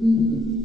Mm-hmm.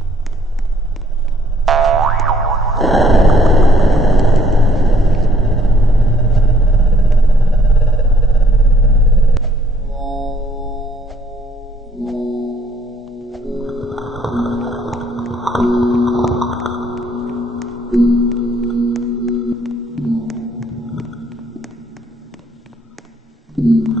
Mm-hmm.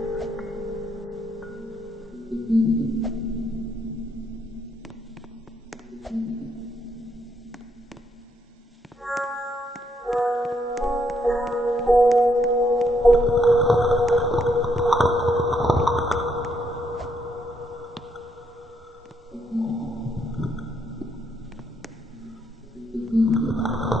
you